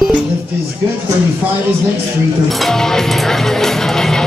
Lift is good. 35 is next. 335.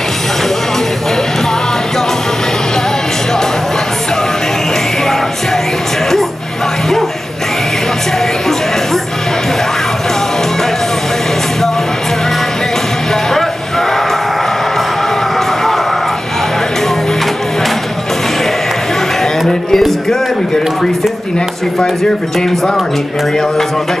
And it is good. We go to 350 next, 350 for James Lauer. Nate Mariello is on deck.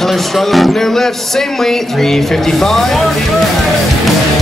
Another struggle with their lifts, same weight, 355.